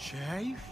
شايف؟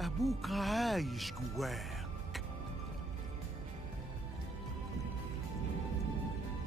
أبوك عايش جواك.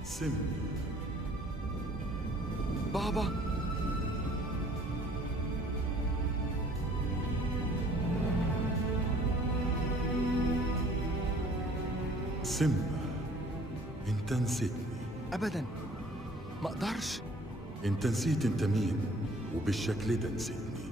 سم. بابا. سمة انت نسيتني. ابدا. ما أقدرش. انت نسيت انت مين. وبالشكل ده نسيتني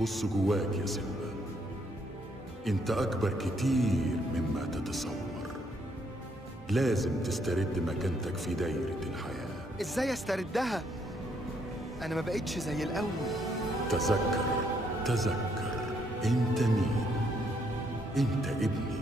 بص جواك يا سمة انت اكبر كتير مما تتصور. لازم تسترد مكانتك في دايرة الحياة. إزاي استردها؟ أنا ما بقتش زي الأول. تذكر تذكر. انت مين؟ انت ابني.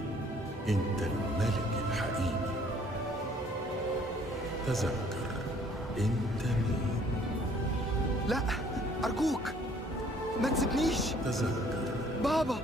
انت الملك الحقيقي. تذكر. انت مين؟ لا أرجوك ما تسيبنيش. تذكر. بابا.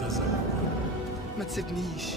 تذكر. ما تسيبنيش.